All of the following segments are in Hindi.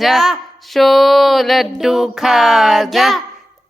जा शो लड्डू खा जा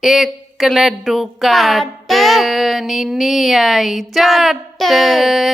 एक लड्डू काट, निन्नी आई चट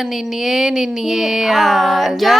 निन्निए निन्निए आ जा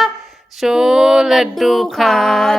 शो लड्डू खा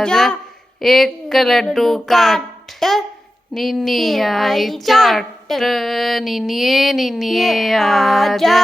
जा एक लड्डू काट, निन्नी आई चट निन्निए निन्निए आ जा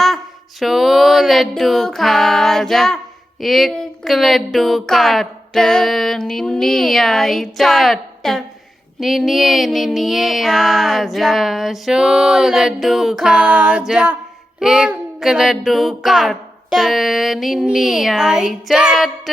शो लड्डू खा जा एक लड्डू काट निन्नी आई चट निन्निए निन्निए आ जा शो लड्डू खा जा एक लड्डू काट निन्नी आई चट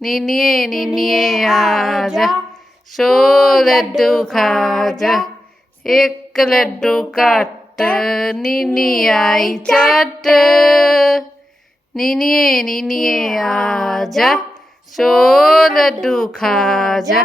निन्निए निन्निए आ जा शो लड्डू खा जा एक लड्डू काट निन्नी आई चट निन्निए निन्निए आ जा शो लड्डू खा जा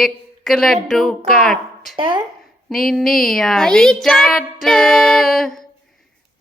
एक लड्डू काट। निन्नी आई चट।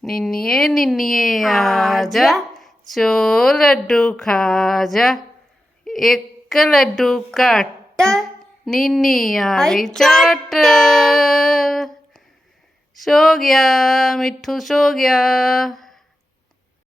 निन्निए निन्निए आ जा शो लड्डू खा जा एक लड्डू काट। निन्नी आई चट। सो गया मिठू सो गया।